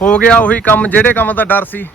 ਹੋ ਗਿਆ ਉਹੀ ਕੰਮ, ਜਿਹੜੇ ਕੰਮ ਦਾ ਡਰ ਸੀ।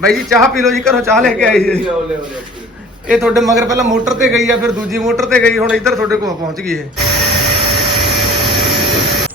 ਬਾਈ ਜੀ, ਚਾਹ ਪੀ ਲਓ ਜੀ, ਘਰੋਂ ਚਾਹ ਲੈ ਕੇ ਆਏ ਸੀ। ਇਹ ਤੁਹਾਡੇ ਮਗਰ ਪਹਿਲਾਂ ਮੋਟਰ ਤੇ ਗਈ ਆ, ਫਿਰ ਦੂਜੀ ਮੋਟਰ ਤੇ ਗਈ, ਹੁਣ ਇੱਧਰ ਤੁਹਾਡੇ ਕੋਲ ਪਹੁੰਚ ਗਈ ਇਹ।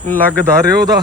ਲੱਗਦਾ ਰਿਓ ਦਾ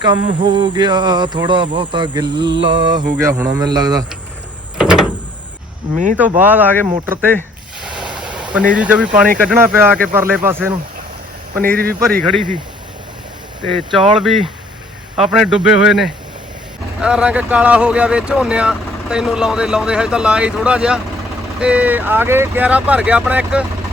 ਕੰਮ ਹੋ ਗਿਆ ਥੋੜਾ ਬਹੁਤਾ ਗਿੱਲਾ ਹੋ ਗਿਆ ਹੋਣਾ, ਮੈਨੂੰ ਲੱਗਦਾ। ਮੀਂਹ ਤੋਂ ਬਾਅਦ ਆ ਗਏ ਮੋਟਰ ਤੇ। ਪਨੀਰੀ ਚੋਂ ਵੀ ਪਾਣੀ ਕੱਢਣਾ ਪਿਆ ਆ ਕੇ ਪਰਲੇ ਪਾਸੇ ਨੂੰ। ਪਨੀਰੀ ਵੀ ਭਰੀ ਖੜੀ ਸੀ। ਤੇ ਚੌਲ ਵੀ ਆਪਣੇ ਡੁੱਬੇ ਹੋਏ ਨੇ। ਰੰਗ ਕਾਲਾ ਹੋ ਗਿਆ ਵੇ ਝੋਨਿਆਂ ਤੈਨੂੰ ਲਾਉਂਦੇ ਲਾਉਂਦੇ ਹਜੇ ਤਾਂ ਲਾਈ ਥੋੜਾ ਜਿਹਾ। ਤੇ ਆ ਗਏ 11 ਭਰ ਗਿਆ ਆਪਣਾ ਇੱਕ।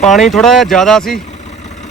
ਪਾਣੀ ਥੋੜਾ ਜਿਹਾ ਜ਼ਿਆਦਾ ਸੀ।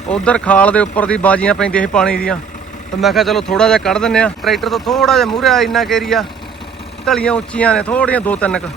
ਉਧਰ ਖਾਲ ਦੇ ਉੱਪਰ ਦੀ ਬਾਜੀਆਂ ਪੈਂਦੀਆਂ ਸੀ ਪਾਣੀ ਦੀਆਂ। ਤੇ ਮੈਂ ਕਿਹਾ ਚਲੋ ਥੋੜਾ ਜਿਹਾ ਕੱਢ ਦਿੰਨੇ ਆ ਟਰੈਕਟਰ ਤੋਂ ਥੋੜਾ ਜਿਹਾ ਮੂਹਰੇ ਆ ਇੰਨਾ ਕੇਰੀਆ ਢਲੀਆਂ ਉੱਚੀਆਂ ਨੇ ਥੋੜੀਆਂ ਦੋ ਤਿੰਨ ਕ।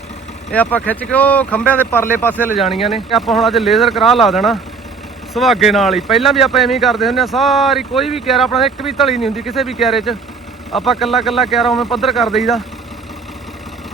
ਇਹ ਆਪਾਂ ਖਿੱਚ ਕੇ ਉਹ ਖੰਭਿਆਂ ਦੇ ਪਰਲੇ ਪਾਸੇ ਲਿਜਾਣੀਆਂ ਨੇ। ਆਪਾਂ ਹੁਣ ਅੱਜ ਲੇਜ਼ਰ ਕਰਾ ਲਾ ਦੇਣਾ। ਸੁਹਾਗੇ ਨਾਲ ਹੀ। ਪਹਿਲਾਂ ਵੀ ਆਪਾਂ ਐਵੇਂ ਹੀ ਕਰਦੇ ਹੁੰਦੇ ਆ ਸਾਰੀ ਕੋਈ ਵੀ ਕਿਆਰਾ ਆਪਣਾ, ਇੱਕ ਵੀ ਧਲੀ ਨਹੀਂ ਹੁੰਦੀ ਕਿਸੇ ਵੀ ਕਿਆਰੇ 'ਚ। ਆਪਾਂ ਕੱਲਾ ਕੱਲਾ ਕਿਆਰਾ ਉਵੇਂ ਪੱਧਰ ਕਰ ਦਈਦਾ।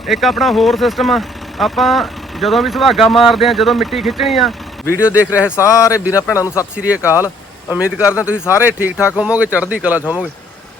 ਇੱਕ ਆਪਣਾ ਹੋਰ ਸਿਸਟਮ ਆ, ਆਪਾਂ ਜਦੋਂ ਵੀ ਸੁਹਾਗਾ ਮਾਰਦੇ ਆ ਜਦੋਂ ਮਿੱਟੀ ਖਿੱਚਣੀ ਆ। ਵੀਡੀਓ ਦੇਖ ਰਹੇ ਸਾਰੇ ਵੀਰਾਂ ਭੈਣਾਂ ਨੂੰ ਸਤਿ ਸ੍ਰੀ ਅਕਾਲ। ਉਮੀਦ ਕਰਦੇ ਹਾਂ ਤੁਸੀਂ ਸਾਰੇ ਠੀਕ ਠਾਕ ਹੋਵੋਗੇ, ਚੜ੍ਹਦੀ ਕਲਾ 'ਚ ਹੋਵੋਗੇ।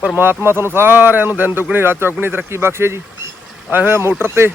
ਪਰਮਾਤਮਾ ਤੁਹਾਨੂੰ ਸਾਰਿਆਂ ਨੂੰ ਦਿਨ ਦੁੱਗਣੀ, ਰਾਤ ਚੌਗਣੀ ਤਰੱਕੀ ਬਖਸ਼ੇ ਜੀ। ਆਏ ਹੋਏ ਮੋਟਰ ਤੇ।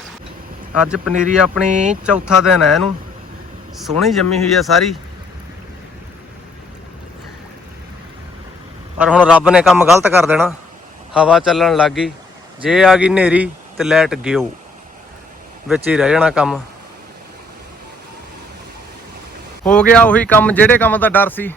ਅੱਜ ਪਨੀਰੀ ਆਪਣੀ ਚੌਥਾ ਦਿਨ ਹੈ ਇਹਨੂੰ। ਸੋਹਣੀ ਜੰਮੀ ਹੋਈ ਹੈ ਸਾਰੀ। ਪਰ ਹੁਣ ਰੱਬ ਨੇ ਕੰਮ ਗਲਤ ਕਰ ਦੇਣਾ। ਹਵਾ ਚੱਲਣ ਲੱਗ ਗਈ। ਜੇ ਆ ਗਈ ਹਨੇਰੀ ਤੇ ਲੈਟ ਗਿਓ। ਵਿੱਚ ਹੀ ਰਹਿ ਜਾਣਾ ਕੰਮ। ਹੋ ਗਿਆ ਉਹੀ ਕੰਮ, ਜਿਹੜੇ ਕੰਮ ਦਾ ਡਰ ਸੀ।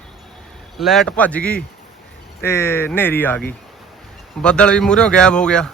ਲਾਈਟ ਭੱਜ ਗਈ ਤੇ ਹਨੇਰੀ ਆ ਗਈ। ਬੱਦਲ ਵੀ ਮੂਹਰੋਂ ਗਾਇਬ ਹੋ ਗਿਆ।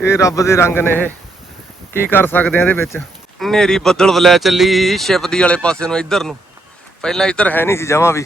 ਇਹ ਰੱਬ ਦੇ ਰੰਗ ਨੇ ਇਹ। ਕੀ ਕਰ ਸਕਦੇ ਆ ਇਹਦੇ ਵਿੱਚ? ਹਨੇਰੀ ਬੱਦਲ ਵਲੈ ਚੱਲੀ ਸ਼ਿਪਦੀ ਵਾਲੇ ਪਾਸੇ ਨੂੰ, ਇੱਧਰ ਨੂੰ। ਪਹਿਲਾਂ ਇੱਧਰ ਹੈ ਨਹੀਂ ਸੀ ਜਮਾਂ ਵੀ।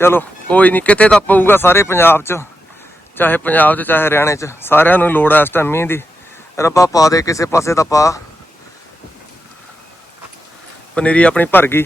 ਚਲੋ, ਕੋਈ ਨਹੀਂ ਕਿਤੇ ਤਾਂ ਪਊਗਾ ਸਾਰੇ ਪੰਜਾਬ 'ਚ, ਚਾਹੇ ਪੰਜਾਬ 'ਚ, ਚਾਹੇ ਹਰਿਆਣੇ 'ਚ, ਸਾਰਿਆਂ ਨੂੰ ਲੋੜ ਹੈ ਇਸ ਟਾਈਮ ਮੀਂਹ ਦੀ। ਰੱਬਾ ਪਾ ਦੇ, ਕਿਸੇ ਪਾਸੇ ਤਾਂ ਪਾ। ਪਨੀਰੀ ਆਪਣੀ ਭਰ ਗਈ,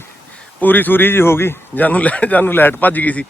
ਪੂਰੀ ਸੂਰੀ ਜੀ ਹੋ ਗਈ, ਜਾਨੂੰ ਲੈ, ਜਾਨੂੰ ਲਾਈਟ ਭੱਜ ਗਈ ਸੀ।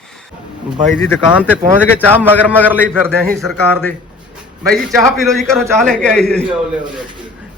ਬਾਈ ਜੀ, ਦੁਕਾਨ ਤੇ ਪਹੁੰਚ ਕੇ ਚਾਹ ਮਗਰ ਮਗਰ ਲਈ ਫਿਰਦੇ ਆਂ ਅਸੀਂ ਸਰਕਾਰ ਦੇ। ਬਾਈ ਜੀ, ਚਾਹ ਪੀ ਲਓ ਜੀ, ਘਰੋਂ ਚਾਹ ਲੈ ਕੇ ਆਏ ਸੀ।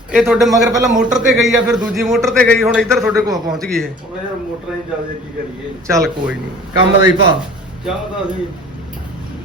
ਇਹ ਤੁਹਾਡੇ ਮਗਰ ਪਹਿਲਾਂ ਮੋਟਰ ਤੇ ਗਈ ਆ ਫਿਰ ਦੂਜੀ ਮੋਟਰ ਤੇ ਗਈ ਹੁਣ ਇੱਧਰ ਤੁਹਾਡੇ ਕੋਲ ਪਹੁੰਚ ਗਈ ਇਹ। ਯਾਰ ਮੋਟਰਾਂ ਹੀ ਜ਼ਿਆਦਾ ਕੀ ਕਰੀਏ। ਚੱਲ ਕੋਈ ਨਹੀਂ ਕੰਮ ਦਾ ਹੀ ਭਾ ਚਾਹ ਤਾਂ ਅਸੀਂ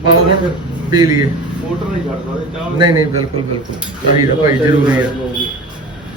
ਪਾਓ ਹੁਣ ਪੀ ਲਈਏ। ਮੋਟਰ ਨਹੀਂ ਛੱਡ ਸਕਦੇ ਚਾਹ ਨਹੀਂ ਨਹੀਂ ਬਿਲਕੁਲ ਬਿਲਕੁਲ। ਚਾਹੀਦਾ ਭਾਈ ਜ਼ਰੂਰੀ ਹੈ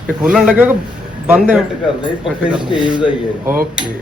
ਇਹ ਖੋਲਣ ਲੱਗੇ ਕਿ ਬੰਦ ਫਿੱਟ ਹੈ ਕਰਦੇ ਹਾਂ, ਪੱਕੇ ਦੀ ਸਟੇਜ ਦਾ ਹੀ ਹੈ। ਓਕੇ।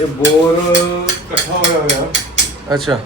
ਇਹ ਬੋਰ ਇਕੱਠਾ ਹੋਇਆ ਹੋਇਆ। ਅੱਛਾ।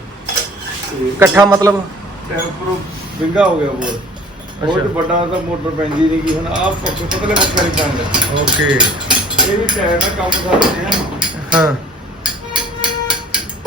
ਇਕੱਠਾ ਮਤਲਬ? ਟੈਂਪਰ ਵਿੰਗਾ ਹੋ ਗਿਆ ਬੋਰ। ਚ ਵੱਡਾ ਤਾਂ ਮੋਟਰ ਪੈਂਦੀ ਨਹੀਂ ਕਿ ਹੁਣ ਆਹ ਪੱਕੇ ਪਤਲੇ ਪੱਕੇ ਨਹੀਂ ਪੈਂਦੇ ਓਕੇ। ਇਹ ਵੀ ਟਾਇਰ ਨਾਲ ਕੰਮ ਕਰਦੇ ਆ। ਹਾਂ।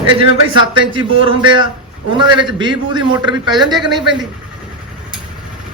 ਇਹ ਜਿਵੇਂ ਭਾਈ 7 ਇੰਚੀ ਬੋਰ ਹੁੰਦੇ ਆ ਉਹਨਾਂ ਦੇ ਵਿੱਚ 20 ਬੂ ਦੀ ਮੋਟਰ ਵੀ ਪੈ ਜਾਂਦੀ ਹੈ ਕਿ ਨਹੀਂ ਪੈਂਦੀ?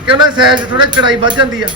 ਕਿ ਉਹਨਾਂ ਦੀ ਸਾਈਜ਼ ਥੋੜਾ ਚੜਾਈ ਵੱਧ ਜਾਂਦੀ ਆ?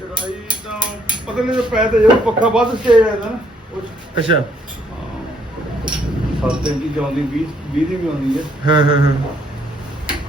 ਚੜਾਈ ਤਾਂ ਪਤਲੇ ਦੇ ਪੈ ਤੇ ਜਿਹੜਾ ਪੱਖਾ ਵੱਧ ਸਟੇਜ ਹੈ ਨਾ ਉਹ ਅੱਛਾ। 7 ਇੰਚ ਦੀ ਆਉਂਦੀ 20 20 ਦੀ ਵੀ ਆਉਂਦੀ ਹੈ ਹਾਂ ਹਾਂ ਹਾਂ।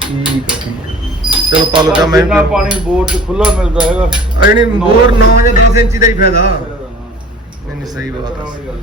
ਠੀਕ ਹੈ ਠੀਕ ਹੈ। ਚਲੋ ਪਾ ਲਓ ਤਾਂ ਮੈਂ ਜਿੰਨਾ ਪਾਣੀ ਬੋਰ 'ਚ ਖੁੱਲਾ ਮਿਲਦਾ ਹੈਗਾ। ਅਜਣੀ ਬੋਰ 9 ਜਾਂ 10 ਇੰਚੀ ਦਾ ਹੀ ਫਾਇਦਾ। ਨਹੀਂ ਨਹੀਂ ਸਹੀ ਬਾਤ ਹੈ।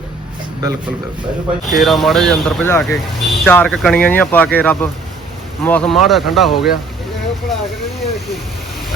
ਬਿਲਕੁਲ ਬਿਲਕੁਲ। ਕੇਰਾ ਮਾੜੇ ਜਿਹੇ ਅੰਦਰ ਭਜਾ ਕੇ ਚਾਰ ਕ ਕਣੀਆਂ ਜੀਆਂ ਪਾ ਕੇ ਰੱਬ ਮੌਸਮ ਮਾੜਾ ਠੰਡਾ ਹੋ ਗਿਆ।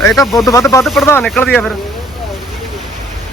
ਇਹ ਤਾਂ ਬੁੱਧ ਵੱਧ ਵੱਧ ਪ੍ਰਧਾਨ ਨਿਕਲਦੀ ਆ ਫਿਰ।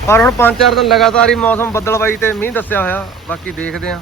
ਪਰ ਹੁਣ ਪੰਜ ਚਾਰ ਦਿਨ ਲਗਾਤਾਰ ਹੀ ਮੌਸਮ ਬੱਦਲਵਾਈ ਤੇ ਮੀਂਹ ਦੱਸਿਆ ਹੋਇਆ ਬਾਕੀ ਦੇਖਦੇ ਆ।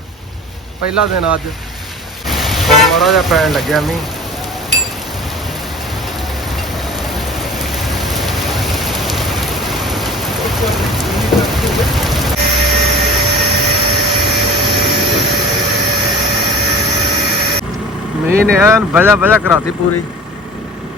ਪਹਿਲਾ ਦਿਨ ਅੱਜ। ਮਾੜਾ ਜਿਹਾ ਪੈਣ ਲੱਗਿਆ ਮੀਂਹ। ਮੀਂਹ ਨੇ ਐਨ ਵਜਾ ਵਜਾ ਕਰਾਤੀ ਪੂਰੀ।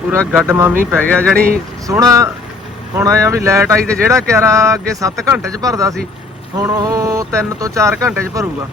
ਪੂਰਾ ਗੱਡਮਾ ਮੀਂਹ ਪੈ ਗਿਆ। ਜਣੀ ਸੋਹਣਾ ਹੁਣ ਆਇਆ ਵੀ ਲਾਈਟ ਆਈ ਤੇ ਜਿਹੜਾ ਕਿਆਰਾ ਅੱਗੇ 7 ਘੰਟੇ ਚ ਭਰਦਾ ਸੀ, ਹੁਣ ਉਹ 3 ਤੋਂ 4 ਘੰਟੇ ਚ ਭਰੂਗਾ।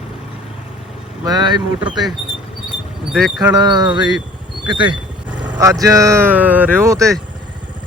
ਮੈਂ ਇਹ ਮੋਟਰ ਤੇ ਦੇਖਣ ਵੀ ਕਿਤੇ ਅੱਜ ਰਿਓ ਤੇ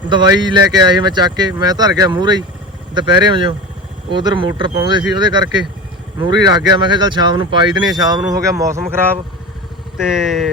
ਦਵਾਈ ਲੈ ਕੇ ਆਇਆ ਮੈਂ ਚੱਕ ਕੇ, ਮੈਂ ਧਰ ਗਿਆ ਮੂਹਰੇ ਹੀ ਦੁਪਹਿਰੇ ਵਜੋਂ। ਉਧਰ ਮੋਟਰ ਪਾਉਂਦੇ ਸੀ, ਉਹਦੇ ਕਰਕੇ ਮੂਹਰੇ ਰੱਖ ਗਿਆ। ਮੈਂ ਕਿਹਾ ਚੱਲ ਸ਼ਾਮ ਨੂੰ ਪਾਈ ਦੇਣੀ ਸ਼ਾਮ ਨੂੰ ਹੋ ਗਿਆ ਮੌਸਮ ਖਰਾਬ। ਤੇ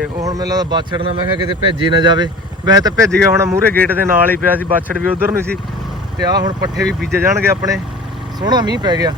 ਉਹ ਹੁਣ ਮੈਨੂੰ ਲੱਗਦਾ ਬਾਛੜ ਨਾ ਮੈਂ ਕਿਹਾ ਕਿਤੇ ਭੇਜੀ ਨਾ ਜਾਵੇ। ਵੈਸੇ ਤਾਂ ਭੇਜ ਗਿਆ ਹੋਣਾ ਮੂਹਰੇ ਗੇਟ ਦੇ ਨਾਲ ਹੀ ਪਿਆ ਸੀ, ਬਾਛੜ ਵੀ ਉਧਰ ਨੂੰ ਸੀ। ਤੇ ਆ ਹੁਣ ਪੱਠੇ ਵੀ ਬੀਜੇ ਜਾਣਗੇ ਆਪਣੇ। ਸੋਹਣਾ ਮੀਂਹ ਪੈ ਗਿਆ।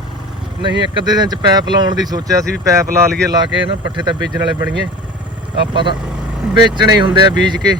ਨਹੀਂ, ਇੱਕ ਅੱਧੇ ਦਿਨ ਚ ਪੈਪ ਲਾਉਣ ਦੀ ਸੋਚਿਆ ਸੀ ਵੀ ਪੈਪ ਲਾ ਲਈਏ, ਲਾ ਕੇ ਨਾ ਪੱਠੇ ਤਾਂ ਬੀਜਣ ਵਾਲੇ ਬਣੀਏ। ਆਪਾਂ ਤਾਂ ਵੇਚਣੇ ਹੀ ਹੁੰਦੇ ਆ ਬੀਜ ਕੇ।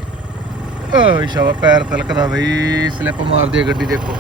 ਓਏ ਸ਼ਾਬਾ ਪੈਰ ਤਲਕਦਾ ਬਈ, ਸਲਿੱਪ ਮਾਰਦੀ ਆ ਗੱਡੀ ਦੇਖੋ।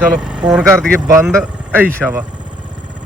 ਚਲੋ, ਫੋਨ ਕਰ ਦਈਏ, ਬੰਦ। ਐ ਸ਼ਾਬਾ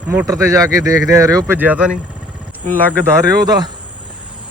ਮੋਟਰ ਤੇ ਜਾ ਕੇ ਦੇਖਦੇ ਆ, ਰਿਓ, ਭੇਜਿਆ ਤਾਂ ਨਹੀਂ। ਲੱਗਦਾ ਰਿਓ ਦਾ।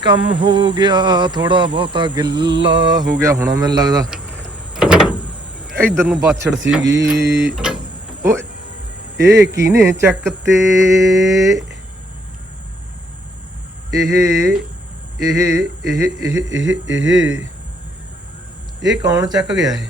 ਕੰਮ ਹੋ ਗਿਆ ਥੋੜਾ ਬਹੁਤਾ ਗਿੱਲਾ ਹੋ ਗਿਆ ਹੋਣਾ ਮੈਨੂੰ ਲੱਗਦਾ। ਇਧਰ ਨੂੰ ਬਾਛੜ ਸੀਗੀ। ਓਏ, ਇਹ ਕਿਨੇ ਚੱਕ ਤੇ ਇਹ ਇਹ ਇਹ ਇਹ ਇਹ ਇਹ। ਇਹ ਕੌਣ ਚੱਕ ਗਿਆ ਇਹ?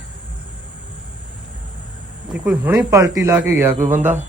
ਇਹ ਕੋਈ ਹੁਣੇ ਪਲਟੀ ਲਾ ਕੇ ਗਿਆ ਕੋਈ ਬੰਦਾ?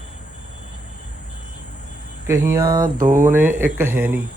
ਕਹੀਆਂ ਦੋ ਨੇ, ਇੱਕ ਹੈ ਨਹੀਂ।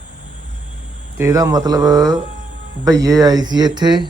ਤੇ ਇਹਦਾ ਮਤਲਬ ਭਈਏ ਆਈ ਸੀ ਇੱਥੇ।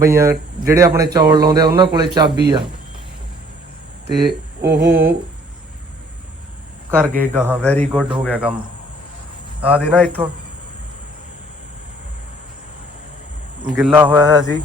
ਭਈਆਂ ਜਿਹੜੇ ਆਪਣੇ ਚੌਲ ਲਾਉਂਦੇ ਆ, ਉਹਨਾਂ ਕੋਲੇ ਚਾਬੀ ਆ। ਤੇ ਉਹ ਕਰ ਗਏ ਗਾਹਾਂ। ਵੈਰੀ ਗੁੱਡ ਹੋ ਗਿਆ ਕੰਮ। ਆ ਦੇ ਨਾ ਇੱਥੋਂ। ਗਿੱਲਾ ਹੋਇਆ ਹੋਇਆ ਸੀ।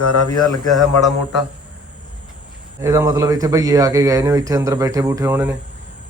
ਗਾਰਾ ਵੀ ਆ ਲੱਗਿਆ ਹੈ ਮਾੜਾ ਮੋਟਾ। ਇਹਦਾ ਮਤਲਬ ਇੱਥੇ ਭਈਏ ਆ ਕੇ ਗਏ ਨੇ ਇੱਥੇ ਅੰਦਰ ਬੈਠੇ ਬੂਠੇ ਹੋਣੇ ਨੇ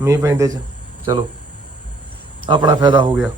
ਮੀਂਹ ਪੈਂਦੇ ਚ। ਚਲੋ ਆਪਣਾ ਫਾਇਦਾ ਹੋ ਗਿਆ।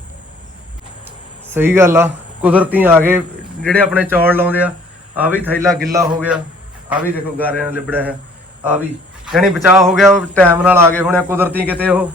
ਸਹੀ ਗੱਲ ਆ ਕੁਦਰਤੀ ਆ ਗਏ ਜਿਹੜੇ ਆਪਣੇ ਚੌਲ ਲਾਉਂਦੇ ਆ ਆ ਵੀ ਥੈਲਾ ਗਿੱਲਾ ਹੋ ਗਿਆ ਆ ਵੀ ਦੇਖੋ ਗਾਰਿਆਂ ਨਾਲ ਲਿਬੜਿਆ ਹੈ ਆ ਵੀ ਜਾਣੀ ਬਚਾਅ ਹੋ ਗਿਆ ਟਾਈਮ ਨਾਲ ਆ ਗਏ ਹੋਣੇ ਆ, ਕੁਦਰਤੀ ਕਿਤੇ ਉਹ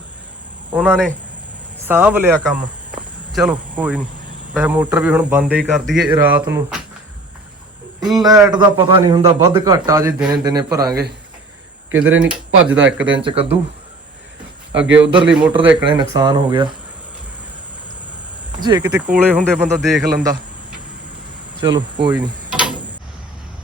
ਉਹਨਾਂ ਨੇ ਸਾਂਭ ਲਿਆ ਕੰਮ। ਚਲੋ ਕੋਈ ਨਹੀਂ ਵੈਸੇ ਮੋਟਰ ਵੀ ਹੁਣ ਬੰਦ ਹੀ ਕਰ ਦਈਏ ਰਾਤ ਨੂੰ ਲਾਈਟ ਦਾ ਪਤਾ ਨਹੀਂ ਹੁੰਦਾ, ਵੱਧ ਘੱਟ ਆ ਜੇ ਦਿਨੇ ਦਿਨੇ ਭਰਾਂਗੇ। ਕਿਧਰੇ ਨਹੀਂ ਭੱਜਦਾ ਇੱਕ ਦਿਨ ਚ ਕੱਦੂ। ਅੱਗੇ ਉਧਰਲੀ ਮੋਟਰ ਦੇ ਇੱਕਣੇ ਨੁਕਸਾਨ ਹੋ ਗਿਆ। ਜੇ ਕਿਤੇ ਕੋਲੇ ਹੁੰਦੇ ਬੰਦਾ ਦੇਖ ਲੈਂਦਾ। ਚਲੋ, ਕੋਈ ਨਹੀਂ।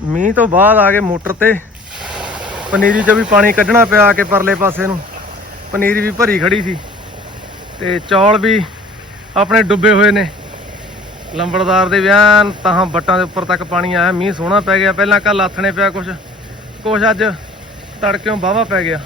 ਮੀਂਹ ਤੋਂ ਬਾਅਦ ਆ ਗਏ ਮੋਟਰ ਤੇ। ਪਨੀਰੀ ਚ ਵੀ ਪਾਣੀ ਕੱਢਣਾ ਪਿਆ ਕੇ ਪਰਲੇ ਪਾਸੇ ਨੂੰ। ਪਨੀਰੀ ਵੀ ਭਰੀ ਖੜੀ ਸੀ। ਤੇ ਚੌਲ ਵੀ ਆਪਣੇ ਡੁੱਬੇ ਹੋਏ ਨੇ। ਲੰਬੜਦਾਰ ਦੇ ਵਿਆਹ ਤਾਂ ਬੱਟਾਂ ਦੇ ਉੱਪਰ ਤੱਕ ਪਾਣੀ ਆਇਆ, ਮੀਂਹ ਸੋਹਣਾ ਪੈ ਗਿਆ, ਪਹਿਲਾਂ ਕੱਲ ਆਥਣੇ ਪਿਆ ਕੁਛ ਕੁਛ ਅੱਜ ਤੜਕਿਓਂ ਵਾਹਵਾ ਪੈ ਗਿਆ।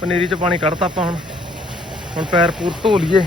ਪਨੀਰੀ ਚ ਪਾਣੀ ਕੱਢਤਾ ਆਪਾਂ ਹੁਣ। ਹੁਣ ਪੈਰ ਪੂਰ ਧੋ ਲਈਏ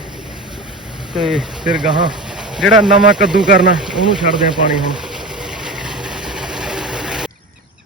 ਤੇ ਫਿਰ ਗਾਹਾਂ ਜਿਹੜਾ ਨਵਾਂ ਕੱਦੂ ਕਰਨਾ, ਉਹਨੂੰ ਛੱਡਦੇ ਆ ਪਾਣੀ ਹੁਣ।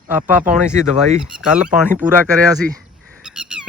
ਆਪਾਂ ਪਾਉਣੀ ਸੀ ਦਵਾਈ ਕੱਲ ਪਾਣੀ ਪੂਰਾ ਕਰਿਆ ਸੀ।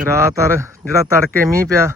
ਰਾਤ ਅਰ ਜਿਹੜਾ ਤੜਕੇ ਮੀਂਹ ਪਿਆ,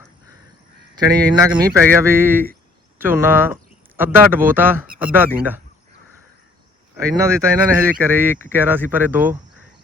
ਚਣੀ ਇੰਨਾ ਕੁ ਮੀਂਹ ਪੈ ਗਿਆ ਵੀ ਝੋਨਾ ਅੱਧਾ ਡਬੋਤਾ, ਅੱਧਾ ਦੀਂਦਾ। ਇਹਨਾਂ ਦੇ ਤਾਂ ਇਹਨਾਂ ਨੇ ਹਜੇ ਕਰੇ, ਇੱਕ ਕਿਆਰਾ ਸੀ ਪਰੇ ਦੋ।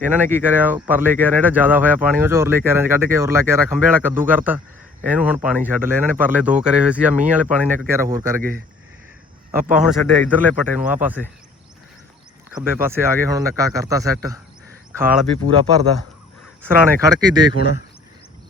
ਇਹਨਾਂ ਨੇ ਕੀ ਕਰਿਆ, ਪਰਲੇ ਕਿਆਰੇ ਜਿਹੜਾ ਜ਼ਿਆਦਾ ਹੋਇਆ ਪਾਣੀ, ਉਹ ਚ ਔਰਲੇ ਕਿਆਰਿਆਂ 'ਚ ਕੱਢ ਕੇ ਔਰਲਾ ਕਿਆਰਾ ਖੰਭੇ ਵਾਲਾ ਕੱਦੂ ਕਰਤਾ। ਇਹਨੂੰ ਹੁਣ ਪਾਣੀ ਛੱਡ ਲਿਆ। ਇਹਨਾਂ ਨੇ ਪਰਲੇ ਦੋ ਕਰੇ ਹੋਏ ਸੀ ਆ ਮੀਂਹ ਵਾਲੇ ਪਾਣੀ ਨੇ ਇੱਕ ਕਿਆਰਾ ਹੋਰ ਕਰ ਗਏ। ਆਪਾਂ ਹੁਣ ਛੱਡਿਆ ਇਧਰਲੇ ਪਟੇ ਨੂੰ ਆ ਪਾਸੇ। ਖੱਬੇ ਪਾਸੇ ਆ ਗਏ, ਹੁਣ ਨੱਕਾ ਕਰਤਾ ਸੈੱਟ ਖਾਲ ਵੀ ਪੂਰਾ ਭਰਦਾ। ਸਰਾਣੇ ਖੜ ਕੇ ਹੀ ਦੇਖ ਹੁਣ।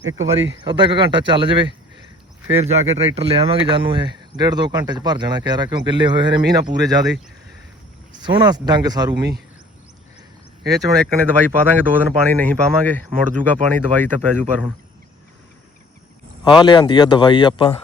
ਇੱਕ ਵਾਰੀ ਅੱਧਾ ਕੁ ਘੰਟਾ ਚੱਲ ਜਵੇ। ਫਿਰ ਜਾ ਕੇ ਟਰੈਕਟਰ ਲਿਆਵਾਂਗੇ ਜਾਨੂੰ ਇਹ। ਡੇਢ ਦੋ ਘੰਟੇ ਚ ਭਰ ਜਾਣਾ ਕਿਆਰਾ, ਕਿਉਂ ਗਿੱਲੇ ਹੋਏ ਹੋਏ ਨੇ, ਮੀਂਹ ਨਾ ਪੂਰੇ ਜ਼ਿਆਦੇ। ਸੋਹਣਾ ਡੰਗ ਸਾਰੂ ਮੀਂਹ। ਇਹ ਚ ਹੁਣ ਇੱਕ ਨੇ ਦਵਾਈ ਪਾ ਦਾਂਗੇ, ਦੋ ਦਿਨ ਪਾਣੀ ਨਹੀਂ ਪਾਵਾਂਗੇ, ਮੁੜ ਜੂਗਾ ਪਾਣੀ, ਦਵਾਈ ਤਾਂ ਪੈ ਜੂ ਪਰ ਹੁਣ। ਆਹ ਲਿਆਂਦੀ ਆ ਦਵਾਈ ਆਪਾਂ,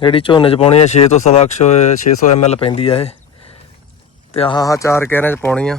ਜਿਹੜੀ ਝੋਨੇ ਚ ਪਾਉਣੀ ਆ 6 ਤੋਂ ਸਵਾ ਕੁ ਸੌ 600 ml ਪੈਂਦੀ ਆ ਇਹ। ਤੇ ਆਹ ਆਹ ਚਾਰ ਕੈਰਾਂ ਚ ਪਾਉਣੀ ਆ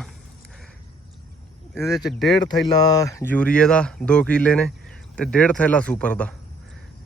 ਇਹਦੇ ਚ ਡੇਢ ਥੈਲਾ ਯੂਰੀਏ ਦਾ 2 ਕਿੱਲੇ ਨੇ, ਤੇ ਡੇਢ ਥੈਲਾ ਸੁਪਰ ਦਾ।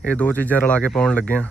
ਇਹ ਦੋ ਚੀਜ਼ਾਂ ਰਲਾ ਕੇ ਪਾਉਣ ਲੱਗੇ ਆ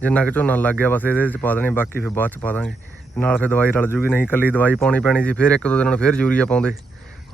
ਜਿੰਨਾ ਕਿ ਝੋਨਾ ਲੱਗ ਗਿਆ ਬਸ ਇਹਦੇ ਚ ਪਾ ਦੇਣੇ, ਬਾਕੀ ਫਿਰ ਬਾਅਦ ਚ ਪਾ ਦਾਂਗੇ। ਨਾਲ ਫਿਰ ਦਵਾਈ ਰਲ ਜੂਗੀ, ਨਹੀਂ ਕੱਲੀ ਦਵਾਈ ਪਾਉਣੀ ਪੈਣੀ ਸੀ ਫਿਰ ਇੱਕ ਦੋ ਦਿਨ ਨੂੰ ਫਿਰ ਯੂਰੀਆ ਪਾਉਂਦੇ।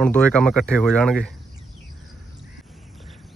ਹੁਣ ਦੋਏ ਕੰਮ ਇਕੱਠੇ ਹੋ ਜਾਣਗੇ।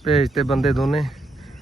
ਭੇਜ ਤੇ ਬੰਦੇ ਦੋਨੇ,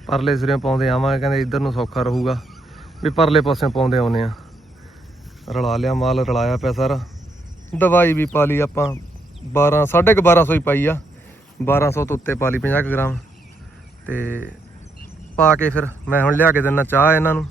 ਪਰਲੇ ਸਿਰਿਓਂ ਪਾਉਂਦੇ ਆਵਾਂਗੇ, ਕਹਿੰਦੇ ਇੱਧਰ ਨੂੰ ਸੌਖਾ ਰਹੂਗਾ। ਵੀ ਪਰਲੇ ਪਾਸਿਓਂ ਪਾਉਂਦੇ ਆਉਨੇ ਆ। ਰਲਾ ਲਿਆ ਮਾਲ, ਰਲਾਇਆ ਪਿਆ ਸਾਰਾ। ਦਵਾਈ ਵੀ ਪਾ ਲਈ ਆਪਾਂ 12 1250 ਹੀ ਪਾਈ ਆ। 1200 ਤੋਂ ਉੱਤੇ ਪਾ ਲਈ 50 ਕੁ ਗ੍ਰਾਮ। ਤੇ ਪਾ ਕੇ ਫਿਰ ਮੈਂ ਹੁਣ ਲਿਆ ਕੇ ਦਿੰਨਾ ਚਾਹ ਇਹਨਾਂ ਨੂੰ।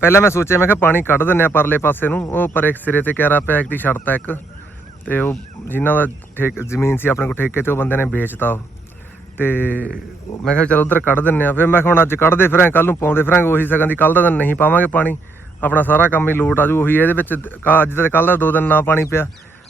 ਪਹਿਲਾਂ ਮੈਂ ਸੋਚਿਆ, ਮੈਂ ਕਿਹਾ ਪਾਣੀ ਕੱਢ ਦਿੰਨੇ ਆ ਪਰਲੇ ਪਾਸੇ ਨੂੰ। ਉਹ ਪਰ ਇੱਕ ਸਿਰੇ ਤੇ ਕਿਆਰਾ ਪੈਕ ਦੀ ਛੱਡਤਾ ਇੱਕ। ਤੇ ਉਹ ਜਿਨ੍ਹਾਂ ਦਾ ਠੇਕ, ਜ਼ਮੀਨ ਸੀ ਆਪਣੇ ਕੋਲ ਠੇਕੇ ਤੇ, ਉਹ ਬੰਦੇ ਨੇ ਵੇਚਤਾ ਉਹ। ਤੇ ਮੈਂ ਕਿਹਾ ਚਲ ਉਧਰ ਕੱਢ ਦਿੰਨੇ ਆ। ਫਿਰ ਮੈਂ ਕਿਹਾ ਹੁਣ ਅੱਜ ਕੱਢਦੇ ਫਿਰਾਂ ਕੱਲ ਨੂੰ ਪਾਉਂਦੇ ਫਿਰਾਂਗੇ, ਉਹੀ ਸਗਨ ਦੀ। ਕੱਲ ਦਾ ਦਿਨ ਨਹੀਂ ਪਾਵਾਂਗੇ ਪਾਣੀ। ਆਪਣਾ ਸਾਰਾ ਕੰਮ ਹੀ ਲੋਟ ਆਜੂ ਉਹੀ ਇਹਦੇ ਵਿੱਚ ਕ- ਅੱਜ ਤੇ ਕੱਲ ਦਾ ਦੋ ਦਿਨ ਨਾ ਪਾਣੀ ਪਿਆ।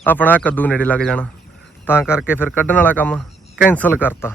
ਆਪਣਾ ਕੱਦੂ ਨੇੜੇ ਲੱਗ ਜਾਣਾ। ਤਾਂ ਕਰਕੇ ਫਿਰ ਕੱਢਣ ਵਾਲਾ ਕੰਮ ਕੈਨਸਲ ਕਰਤਾ।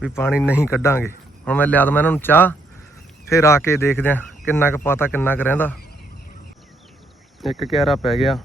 ਵੀ ਪਾਣੀ ਨਹੀਂ ਕੱਢਾਂਗੇ। ਹੁਣ ਮੈਂ ਲਿਆ ਦਵਾਂ ਇਹਨਾਂ ਨੂੰ ਚਾਹ, ਫਿਰ ਆ ਕੇ ਦੇਖਦੇ ਆ ਕਿੰਨਾ ਕੁ ਪਾਤਾ ਕਿੰਨਾ ਕੁ ਰਹਿੰਦਾ। ਇੱਕ ਕਿਆਰਾ ਪੈ ਗਿਆ।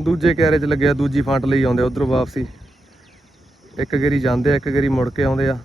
ਦੂਜੇ ਕਿਆਰੇ 'ਚ ਲੱਗਿਆ, ਦੂਜੀ ਫਾਂਟ ਲਈ ਆਉਂਦੇ, ਉਧਰੋਂ ਵਾਪਸੀ। ਇੱਕ ਗੇਰੀ ਜਾਂਦੇ ਆ, ਇੱਕ ਗੇਰੀ ਮੁੜ ਕੇ ਆਉਂਦੇ ਆ।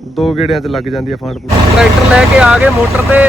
ਦੋ ਗੇੜਿਆਂ 'ਚ ਲੱਗ ਜਾਂਦੀ ਆ ਫਾਂਟ ਪੂਰੀ। ਟਰੈਕਟਰ ਲੈ ਕੇ ਆ ਗਏ ਮੋਟਰ ਤੇ।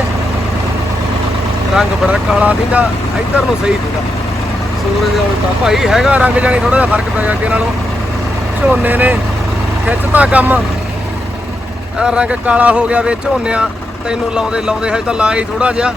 ਰੰਗ ਬੜਾ ਕਾਲਾ ਦਿੰਦਾ, ਇੱਧਰ ਨੂੰ ਸਹੀ ਦਿੰਦਾ। ਸੂਰਜ ਦੇ ਉਲਟਾ। ਭਾਈ ਹੈਗਾ ਰੰਗ ਜਾਨੀ ਥੋੜਾ ਜਿਹਾ ਫ਼ਰਕ ਪੈ ਗਿਆ ਅੱਗੇ ਨਾਲੋਂ। ਝੋਨੇ ਨੇ ਖਿੱਚਤਾ ਕੰਮ। ਰੰਗ ਕਾਲਾ ਹੋ ਗਿਆ ਵੇ ਝੋਨਿਆਂ ਤੈਨੂੰ ਲਾਉਂਦੇ ਲਾਉਂਦੇ ਹਜੇ ਤਾਂ ਲਾਈ ਥੋੜਾ ਜਿਹਾ।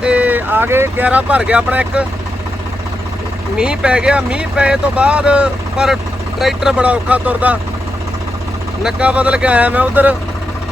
ਤੇ ਆ ਗਏ 11 ਭਰ ਗਿਆ ਆਪਣਾ ਇੱਕ। ਮੀਂਹ ਪੈ ਗਿਆ, ਮੀਂਹ ਪਏ ਤੋਂ ਬਾਅਦ ਪਰ ਟਰੈਕਟਰ ਬੜਾ ਔਖਾ ਤੁਰਦਾ। ਨੱਕਾ ਬਦਲ ਕੇ ਆਇਆ ਮੈਂ ਉਧਰ।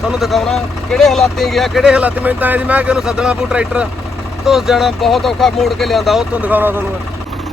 ਤੁਹਾਨੂੰ ਦਿਖਾਉਣਾ ਕਿਹੜੇ ਹਾਲਾਤੀ ਗਿਆ, ਕਿਹੜੇ ਹਾਲਾਤੀ ਮੈਨੂੰ ਤਾਂ ਐ ਜੀ ਮੈਂ ਕਿ ਉਹਨੂੰ ਸੱਦਣਾ ਪੂ ਟਰੈਕਟਰ। ਧੁੱਸ ਜਾਣਾ, ਬਹੁਤ ਔਖਾ ਮੋੜ ਕੇ ਲਿਆਂਦਾ, ਉੱਥੋਂ ਦਿਖਾਉਣਾ ਤੁਹਾਨੂੰ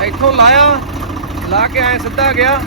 ਇੱਥੋਂ ਲਾਇਆ, ਲਾ ਕੇ ਐ ਸਿੱਧਾ ਗਿਆ।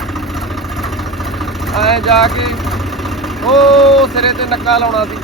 ਐ ਜਾ ਕੇ ਉਹ ਸਿਰੇ ਤੇ ਨੱਕਾ ਲਾਉਣਾ ਸੀ।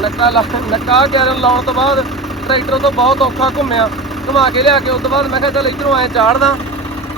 ਨੱਕਾ ਲਾ, ਨੱਕਾ ਗੈਰਨ ਲਾਉਣ ਤੋਂ ਬਾਅਦ ਟਰੈਕਟਰ ਤੋਂ ਬਹੁਤ ਔਖਾ ਘੁੰਮਿਆ। ਘੁਮਾ ਕੇ ਲਿਆ ਕੇ, ਉਸ ਤੋਂ ਬਾਅਦ ਮੈਂ ਕਿਹਾ ਚੱਲ ਇਧਰੋਂ ਐ ਚਾੜਦਾ।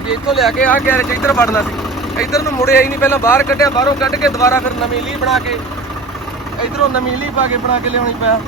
ਵੀ ਇੱਥੋਂ ਲਿਆ ਕੇ ਆ ਗੈਰੇਜ ਇੱਧਰ ਵੜਨਾ ਸੀ। ਇੱਧਰ ਨੂੰ ਮੁੜਿਆ ਹੀ ਨਹੀਂ, ਪਹਿਲਾਂ ਬਾਹਰ ਕੱਢਿਆ, ਬਾਹਰੋਂ ਕੱਢ ਕੇ ਦੁਬਾਰਾ ਫਿਰ ਨਵੀਂ ਲੀ ਬਣਾ ਕੇ, ਇਧਰੋਂ ਨਵੀਂ ਲੀ ਪਾ ਕੇ ਬਣਾ ਕੇ ਲਿਆਉਣੀ ਪਿਆ।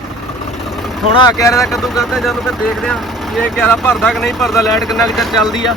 ਹੁਣ ਆ ਕੈਰੇ ਦਾ ਕੱਦੂ ਕਰਦੇ ਜਦੋਂ ਫਿਰ ਦੇਖਦੇ ਆ ਵੀ ਇਹ ਕੈਰਾ ਭਰਦਾ ਕਿ ਨਹੀਂ ਭਰਦਾ ਲਾਈਟ ਕਿੰਨਾ ਕੁ ਚਿਰ ਚੱਲਦੀ ਆ।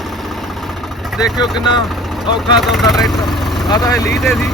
ਦੇਖਿਓ ਕਿੰਨਾ ਔਖਾ ਤੁਰਦਾ ਟਰੈਕਟਰ। ਆ ਤਾਂ ਇਹ ਲੀ ਤੇ ਸੀ।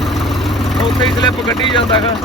ਉੱਥੇ ਹੀ ਸਲਿੱਪ ਕੱਢੀ ਜਾਂਦਾ ਹੈਗਾ।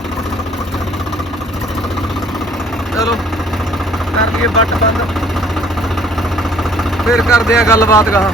ਚਲੋ, ਕਰ ਲਈਏ ਬੱਟ ਬੰਦ। ਫਿਰ ਕਰਦੇ ਆ ਗੱਲਬਾਤ ਗਾ।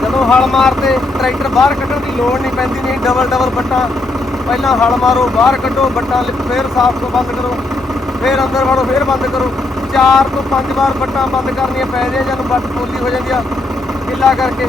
ਜਦੋਂ ਹਲ ਮਾਰਦੇ, ਟਰੈਕਟਰ ਬਾਹਰ ਕੱਢਣ ਦੀ ਲੋੜ ਨਹੀਂ ਪੈਂਦੀ, ਨਹੀਂ ਡਬਲ ਡਬਲ ਬੱਟਾਂ ਪਹਿਲਾਂ ਹਲ ਮਾਰੋ, ਬਾਹਰ ਕੱਢੋ ਬੱਟਾਂ ਫਿਰ ਸਾਫ਼ ਤੋਂ ਬੰਦ ਕਰੋ। ਫਿਰ ਅੰਦਰ ਵੜੋ, ਫਿਰ ਬੰਦ ਕਰੋ। ਚਾਰ ਤੋਂ ਪੰਜ ਵਾਰ ਬੱਟਾਂ ਬੰਦ ਕਰਨੀਆਂ ਪੈ ਜਾਂਦੀਆਂ ਜਦੋਂ ਬੱਟ ਪੋਲੀ ਹੋ ਜਾਂਦੀ ਆ। ਗਿੱਲਾ ਕਰਕੇ।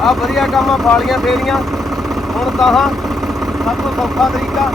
ਆ ਵਧੀਆ ਕੰਮ ਆ ਫਾਲੀਆਂ ਫੇਰੀਆਂ। ਹੁਣ ਤਾਂ ਹਾਂ ਸਭ ਤੋਂ ਸੌਖਾ ਤਰੀਕਾ।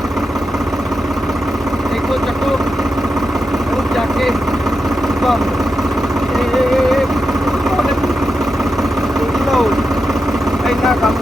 ਦੇਖੋ ਚੱਕੋ। ਇਹਨੂੰ ਚੱਕ ਕੇ ਬੰਦ ਇਹ ਲਓ ਇੰਨਾ ਕੰਮ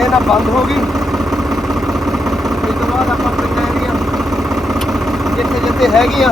ਇਹ ਨਾ ਬੰਦ ਹੋ ਗਈ। ਇਸ ਤੋਂ ਬਾਅਦ ਆਪਾਂ ਪਿੰਡਾਂ ਦੀਆਂ ਜਿੱਥੇ ਜਿੱਥੇ ਹੈਗੀਆਂ,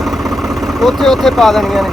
ਉੱਥੇ ਉੱਥੇ ਪਾ ਦੇਣੀਆਂ ਨੇ।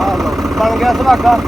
ਆ ਲਓ, ਬਣ ਗਿਆ ਸੁਹਾਗਾ।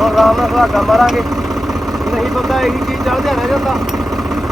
ਹੁਣ ਆਰਾਮ ਨਾਲ ਸੁਹਾਗਾ ਮਾਰਾਂਗੇ। ਨਹੀਂ ਬੰਦਾ ਇਹੀ ਚੀਜ਼ ਚੱਲ ਰਹਿ ਜਾਂਦਾ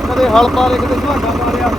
ਕਦੇ ਹਲ ਪਾ ਲਿਆ ਕਦੇ ਸੁਹਾਗਾ ਲਿਆ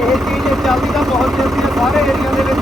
ਇਹ ਚੀਜ਼ ਚੱਲਦੀ ਤਾਂ ਬਹੁਤ ਜਲਦੀ ਹੈ, ਸਾਰੇ ਏਰੀਆ ਦੇ ਵਿੱਚ।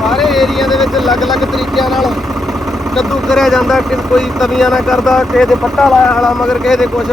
ਸਾਰੇ ਏਰੀਆ ਦੇ ਵਿੱਚ ਅਲੱਗ-ਅਲੱਗ ਤਰੀਕਿਆਂ ਨਾਲ ਕੱਦੂ ਕਰਿਆ ਜਾਂਦਾ, ਕਿ ਕੋਈ ਤਵੀਆਂ ਨਾ ਕਰਦਾ, ਕਿਸੇ ਦੇ ਪੱਟਾ ਲਾਇਆ ਹਲਾ ਮਗਰ ਕਿਸੇ ਦੇ ਕੁਛ।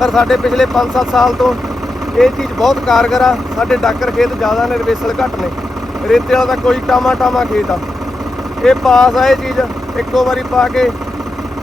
ਪਰ ਸਾਡੇ ਪਿਛਲੇ 5-7 ਸਾਲ ਤੋਂ ਇਹ ਚੀਜ਼ ਬਹੁਤ ਕਾਰਗਰ ਆ। ਸਾਡੇ ਡਾਕਰ ਖੇਤ ਜ਼ਿਆਦਾ ਨੇ, ਰਵੇਸਲ ਘੱਟ ਨੇ। ਰੇਤੇ ਵਾਲਾ ਤਾਂ ਕੋਈ ਟਾਮਾ ਟਾਮਾ ਖੇਤ ਆ। ਇਹ ਪਾਸ ਆ ਇਹ ਚੀਜ਼, ਇੱਕੋ ਵਾਰੀ ਪਾ ਕੇ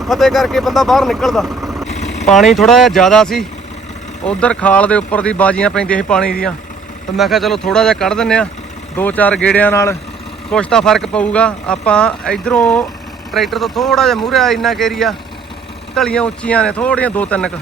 ਫਤਿਹ ਕਰਕੇ ਬੰਦਾ ਬਾਹਰ ਨਿਕਲਦਾ। ਪਾਣੀ ਥੋੜਾ ਜਿਹਾ ਜ਼ਿਆਦਾ ਸੀ। ਉਧਰ ਖਾਲ ਦੇ ਉੱਪਰ ਦੀ ਬਾਜੀਆਂ ਪੈਂਦੀਆਂ ਸੀ ਪਾਣੀ ਦੀਆਂ। ਤੇ ਮੈਂ ਕਿਹਾ ਚਲੋ ਥੋੜਾ ਜਿਹਾ ਕੱਢ ਦਿੰਨੇ ਆ ਦੋ ਚਾਰ ਗੇੜਿਆਂ ਨਾਲ ਕੁਛ ਤਾਂ ਫ਼ਰਕ ਪਊਗਾ। ਆਪਾਂ ਇਧਰੋਂ ਟਰੈਕਟਰ ਤੋਂ ਥੋੜਾ ਜਿਹਾ ਮੂਹਰੇ ਇੰਨਾ ਕੁ ਏਰੀਆ ਢਲੀਆਂ ਉੱਚੀਆਂ ਨੇ ਥੋੜੀਆਂ ਦੋ ਤਿੰਨ ਕ।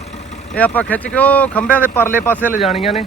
ਇਹ ਆਪਾਂ ਖਿੱਚ ਕੇ ਉਹ ਖੰਭਿਆਂ ਦੇ ਪਰਲੇ ਪਾਸੇ ਲਿਜਾਣੀਆਂ ਨੇ।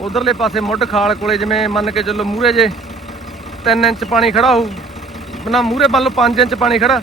ਉਧਰਲੇ ਪਾਸੇ ਮੁੱਢ ਖਾਲ ਕੋਲੇ ਜਿਵੇਂ ਮੰਨ ਕੇ ਚੱਲੋ ਮੂਹਰੇ ਜੇ 3 ਇੰਚ ਪਾਣੀ ਖੜਾ ਹੋਊ। ਨਾ ਮੂਹਰੇ ਮੰਨ ਲਓ 5 ਇੰਚ ਪਾਣੀ ਖੜਾ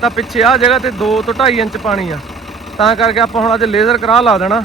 ਤਾਂ ਪਿੱਛੇ ਆ ਜਗ੍ਹਾ ਤੇ 2 ਤੋਂ 2.5 ਇੰਚ ਪਾਣੀ ਆ। ਤਾਂ ਕਰਕੇ ਆਪਾਂ ਹੁਣ ਅੱਜ ਲੇਜ਼ਰ ਕਰਾ ਲਾ ਦੇਣਾ।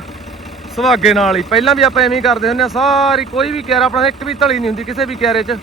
ਸੁਹਾਗੇ ਨਾਲ ਹੀ। ਪਹਿਲਾਂ ਵੀ ਆਪਾਂ ਐਵੇਂ ਹੀ ਕਰਦੇ ਹੁੰਦੇ ਆ, ਸਾਰੀ ਕੋਈ ਵੀ ਕਿਆਰਾ ਆਪਣਾ, ਇੱਕ ਵੀ ਧਲੀ ਨਹੀਂ ਹੁੰਦੀ ਕਿਸੇ ਵੀ ਕਿਆਰੇ 'ਚ।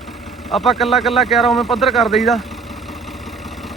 ਆਪਾਂ ਕੱਲਾ ਕੱਲਾ ਕਿਆਰਾ ਉਵੇਂ ਪੱਧਰ ਕਰ ਦਈਦਾ।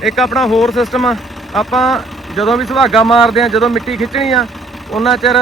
ਇੱਕ ਆਪਣਾ ਹੋਰ ਸਿਸਟਮ ਆ, ਆਪਾਂ ਜਦੋਂ ਵੀ ਸੁਹਾਗਾ ਮਾਰਦੇ ਆ, ਜਦੋਂ ਮਿੱਟੀ ਖਿੱਚਣੀ ਆ, ਉਹਨਾਂ ਚਿਰ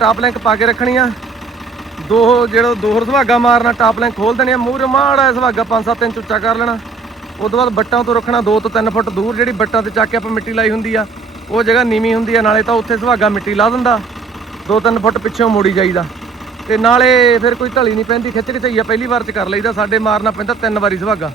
ਟਾਪ ਲਿੰਕ ਪਾ ਕੇ ਰੱਖਣੀ ਆ। ਦੋ ਜਿਹੜਾ, ਦੋ ਹੋਰ ਸੁਹਾਗਾ ਮਾਰਨਾ ਟਾਪ ਲਿੰਕ ਖੋਲ ਦੇਣੀ ਆ। ਮੂਹਰੇ ਮਾੜਾ ਸੁਹਾਗਾ 5-7 ਇੰਚ ਉੱਚਾ ਕਰ ਲੈਣਾ। ਉਸ ਤੋਂ ਬਾਅਦ ਬੱਟਾਂ ਤੋਂ ਰੱਖਣਾ 2 ਤੋਂ 3 ਫੁੱਟ ਦੂਰ ਜਿਹੜੀ ਬੱਟਾਂ ਤੇ ਚੱਕ ਕੇ ਆਪਾਂ ਮਿੱਟੀ ਲਾਈ ਹੁੰਦੀ ਆ, ਉਹ ਜਗ੍ਹਾ ਨੀਵੀਂ ਹੁੰਦੀ ਆ, ਨਾਲੇ ਤਾਂ ਉੱਥੇ ਸੁਹਾਗਾ ਮਿੱਟੀ ਲਾ ਦਿੰਦਾ। 2-3 ਫੁੱਟ ਪਿੱਛੋਂ ਮੋੜੀ ਜਾਈਦਾ। ਤੇ ਨਾਲੇ ਫਿਰ ਕੋਈ ਢਲੀ ਨਹੀਂ ਪੈਂਦੀ, ਖਿੱਚ ਕੇ ਝਈਆ ਪਹਿਲੀ ਵਾਰ ਚ ਕਰ ਲਈਦਾ, ਸਾਡੇ ਮਾਰਨਾ ਪੈਂਦਾ ਤਿੰਨ ਵਾਰੀ ਸੁਹਾਗਾ।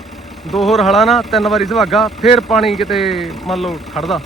ਦੋ ਹੋਰ ਹਲਾ ਨਾ ਤਿੰਨ ਵਾਰੀ ਸੁਹਾਗਾ, ਫਿਰ ਪਾਣੀ ਕਿਤੇ ਮੰਨ ਲਓ ਖੜਦਾ।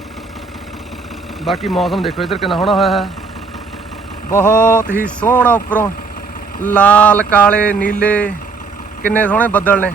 ਬਾਕੀ ਮੌਸਮ ਦੇਖੋ ਇੱਧਰ ਕਿੰਨਾ ਹੋਣਾ ਹੋਇਆ ਹੈ। ਬਹੁਤ ਹੀ ਸੋਹਣਾ ਉੱਪਰੋਂ ਲਾਲ, ਕਾਲੇ, ਨੀਲੇ, ਕਿੰਨੇ ਸੋਹਣੇ ਬੱਦਲ ਨੇ।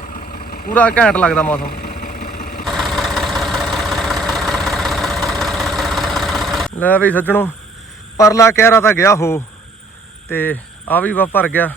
ਪੂਰਾ ਘੈਂਟ ਲੱਗਦਾ ਮੌਸਮ। ਲੈ ਵੀ ਸੱਜਣੋ ਪਰਲਾ ਕਹਿਰਾ ਤਾਂ ਗਿਆ ਹੋ ਤੇ ਆ ਵੀ ਵਾ ਭਰ ਗਿਆ।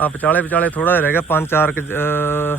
ਆ ਵਿਚਾਲੇ ਵਿਚਾਲੇ ਥੋੜਾ ਜਿਹਾ ਰਹਿ ਗਿਆ ਪੰਜ ਚਾਰ ਕੁ, ਅਹ,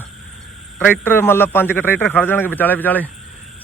ਟਰੈਕਟਰ ਮਤਲਬ ਪੰਜ ਕ ਟਰੈਕਟਰ ਖੜ ਜਾਣਗੇ ਵਿਚਾਲੇ ਵਿਚਾਲੇ।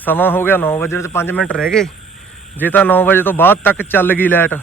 ਸਮਾਂ ਹੋ ਗਿਆ 9 ਵਜੇ ਤੇ 5 ਮਿੰਟ ਰਹਿ ਗਏ। ਜੇ ਤਾਂ 9 ਵਜੇ ਤੋਂ ਬਾਅਦ ਤੱਕ ਚੱਲ ਗਈ ਲਾਈਟ।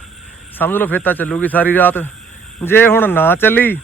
ਸਮਝ ਲਓ ਫਿਰ ਤਾਂ ਚੱਲੂਗੀ ਸਾਰੀ ਰਾਤ। ਜੇ ਹੁਣ ਨਾ ਚੱਲੀ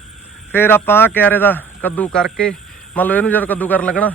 ਫਿਰ ਆਪਾਂ ਆਹ ਕਿਆਰੇ ਦਾ ਕੱਦੂ ਕਰਕੇ ਮੰਨ ਲਓ ਇਹਨੂੰ ਜਦ ਕੱਦੂ ਕਰਨ ਲੱਗਣਾ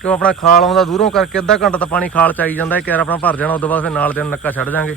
ਕਿ ਉਹ ਆਪਣਾ ਖਾਲ ਆਉਂਦਾ ਦੂਰੋਂ ਕਰਕੇ ਅੱਧਾ ਘੰਟਾ ਤਾਂ ਪਾਣੀ ਖਾਲ ਚ ਆਈ ਜਾਂਦਾ ਇਹ ਕਿਆਰਾ ਆਪਣਾ ਭਰ ਜਾਣਾ, ਉਦੋਂ ਬਾਅਦ ਫਿਰ ਨਾਲ ਦੇ ਨੱਕਾ ਛੱਡ ਜਾਾਂਗੇ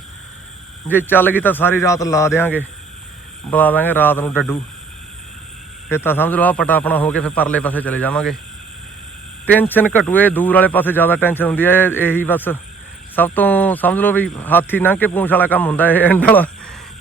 ਜੇ ਚੱਲ ਗਈ ਤਾਂ ਸਾਰੀ ਰਾਤ ਲਾ ਦੇਾਂਗੇ ਬੁਲਾ ਦਾਂਗੇ ਰਾਤ ਨੂੰ ਡੱਡੂ। ਫਿਰ ਤਾਂ ਸਮਝ ਲਓ ਆ ਪਟਾ ਆਪਣਾ ਹੋ ਕੇ ਫਿਰ ਪਰਲੇ ਪਾਸੇ ਚਲੇ ਜਾਵਾਂਗੇ। ਟੈਨਸ਼ਨ ਘਟੂਏ ਦੂਰ ਵਾਲੇ ਪਾਸੇ ਜ਼ਿਆਦਾ ਟੈਨਸ਼ਨ ਹੁੰਦੀ ਹੈ ਇਹੀ ਬਸ। ਸਭ ਤੋਂ ਸਮਝ ਲਓ ਵੀ ਹਾਥੀ ਲੰਘ ਕੇ ਪੂੰਛ ਵਾਲਾ ਕੰਮ ਹੁੰਦਾ, ਇਹ ਐਂਡ ਵਾਲਾ।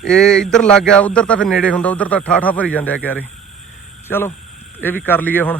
ਇਹ ਇੱਧਰ ਲੱਗ ਗਿਆ, ਉੱਧਰ ਤਾਂ ਫਿਰ ਨੇੜੇ ਹੁੰਦਾ, ਉੱਧਰ ਤਾਂ ਠਾਠਾ ਭਰੀ ਜਾਂਦੇ ਆ ਕਿਆਰੇ। ਚਲੋ, ਇਹ ਵੀ ਕਰ ਲਈਏ ਹੁਣ।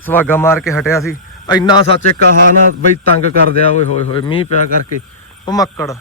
ਸੁਹਾਗਾ ਮਾਰ ਕੇ ਹਟਿਆ ਸੀ। ਇੰਨਾ ਸੱਚ ਇੱਕ ਆਹ ਨਾ ਬਈ ਤੰਗ ਕਰ ਦਿਆ ਓਏ ਹੋਏ ਹੋਏ, ਮੀਂਹ ਪਿਆ ਕਰਕੇ। ਭਮੱਕੜ।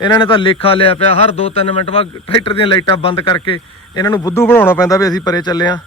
ਇਹਨਾਂ ਨੇ ਤਾਂ ਲੇਖਾ ਲਿਆ ਪਿਆ, ਹਰ 2-3 ਮਿੰਟ ਬਾਅਦ ਟਰੈਕਟਰ ਦੀਆਂ ਲਾਈਟਾਂ ਬੰਦ ਕਰਕੇ ਇਹਨਾਂ ਨੂੰ ਬੁੱਧੂ ਬਣਾਉਣਾ ਪੈਂਦਾ ਵੀ ਅਸੀਂ ਪਰੇ ਚੱਲੇ ਆ।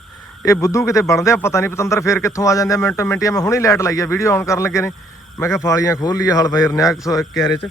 ਇਹ ਬੁੱਧੂ ਕਿਤੇ ਬਣਦੇ ਆ, ਪਤਾ ਨਹੀਂ ਪਤੰਦਰ ਫੇਰ ਕਿੱਥੋਂ ਆ ਜਾਂਦੇ ਆ। ਮਿੰਟੋ ਮਿੰਟੀਆਂ ਮੈਂ ਹੁਣੇ ਲਾਈਟ ਲਾਈ ਆ, ਵੀਡੀਓ ਆਨ ਕਰਨ ਲੱਗੇ ਨੇ। ਮੈਂ ਕਿਹਾ ਫਾਲੀਆਂ ਖੋਲ ਲਈ ਹਲ ਫੇਰ ਨੇ ਆ ਕਿਆਰੇ 'ਚ।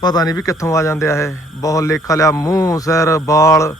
ਪਤਾ ਨਹੀਂ ਵੀ ਕਿੱਥੋਂ ਆ ਜਾਂਦੇ ਆ ਇਹ। ਬਹੁਤ ਲੇਖਾ ਲਿਆ, ਮੂੰਹ, ਸਿਰ ਬਾਲ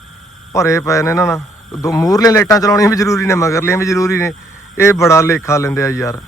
ਭਰੇ ਪਏ ਨੇ ਇਹਨਾਂ ਨਾਲ। ਦੋ ਮੂਰਲੇ ਲਾਈਟਾਂ ਚਲਾਉਣੀਆਂ ਵੀ ਜ਼ਰੂਰੀ ਨੇ, ਮਗਰਲੀਆਂ ਵੀ ਜ਼ਰੂਰੀ ਨੇ। ਇਹ ਬੜਾ ਲੇਖਾ ਲੈਂਦੇ ਆ ਯਾਰ।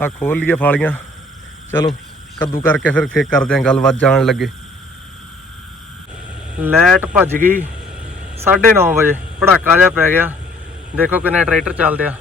ਆ ਖੋਲ ਲਈਏ ਫਾਲੀਆਂ। ਚਲੋ, ਕੱਦੂ ਕਰਕੇ ਫਿਰ ਫੇਕ ਕਰਦੇ ਆ ਗੱਲਬਾਤ ਜਾਣ ਲੱਗੇ। ਲਾਈਟ ਭੱਜ ਗਈ। 9:30 ਵਜੇ ਪੜਾਕਾ ਜਿਹਾ ਪੈ ਗਿਆ। ਦੇਖੋ ਕਿੰਨੇ ਟਰੈਕਟਰ ਚੱਲਦੇ ਆ।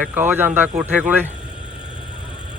ਇੱਕ ਉਹ ਜਾਂਦਾ ਕੋਠੇ ਕੋਲੇ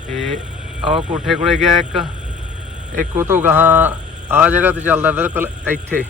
ਤੇ ਉਹ ਕੋਠੇ ਕੋਲੇ ਗਿਆ ਇੱਕ। ਇੱਕ ਉਹ ਤੋਂ ਗਾਹਾਂ ਆ ਜਗ੍ਹਾ ਤੇ ਚੱਲਦਾ ਬਿਲਕੁਲ ਇੱਥੇ।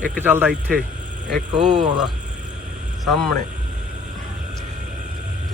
ਇੱਕ ਚੱਲਦਾ ਇੱਥੇ, ਇੱਕ ਉਹ ਆਉਂਦਾ ਸਾਹਮਣੇ।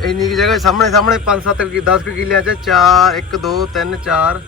ਇੰਨੀ ਕੀ ਜਗ੍ਹਾ ਸਾਹਮਣੇ ਸਾਹਮਣੇ 5-7 ਕੀ 10 ਕਿੱਲਿਆਂ ਚ 4 1 2 3 4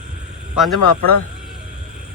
ਪੰਜਵਾਂ ਆਪਣਾ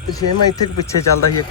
ਤੇ ਛੇਵਾਂ ਇੱਥੇ ਪਿੱਛੇ ਚੱਲਦਾ ਸੀ ਇੱਕ।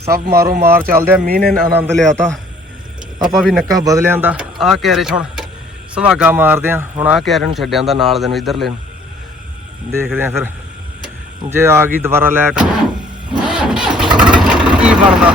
ਸਭ ਮਾਰੋ ਮਾਰ ਚੱਲਦੇ ਆ, ਮੀਂਹ ਨੇ ਆਨੰਦ ਲਿਆ ਤਾ। ਆਪਾਂ ਵੀ ਨੱਕਾ ਬਦਲਿਆਂ ਦਾ ਆਹ ਕੈਰੇ 'ਚ ਹੁਣ ਸੁਹਾਗਾ ਮਾਰਦੇ ਆ। ਹੁਣ ਆਹ ਕੈਰੇ ਨੂੰ ਛੱਡਿਆਂ ਦਾ ਨਾਲ ਦੇ ਨੂੰ, ਇਧਰਲੇ ਨੂੰ। ਦੇਖਦੇ ਆ ਫਿਰ। ਜੇ ਆ ਗਈ ਦੁਬਾਰਾ ਲਾਈਟ ਕੀ ਬਣਦਾ?